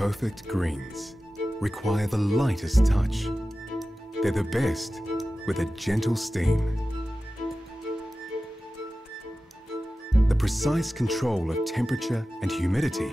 Perfect greens require the lightest touch. They're the best with a gentle steam. The precise control of temperature and humidity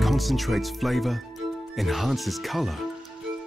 concentrates flavour, enhances colour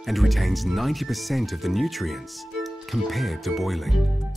and retains 90% of the nutrients compared to boiling.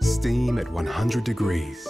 Steam at 100 degrees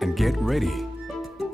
and get ready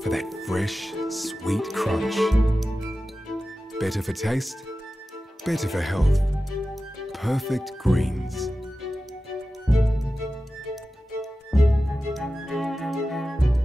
for that fresh, sweet crunch. Better for taste, better for health. Perfect greens.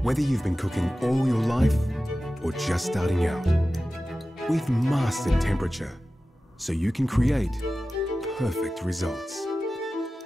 Whether you've been cooking all your life or just starting out, we've mastered temperature so you can create perfect results.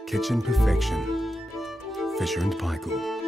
Kitchen Perfection. Fisher and Paykel.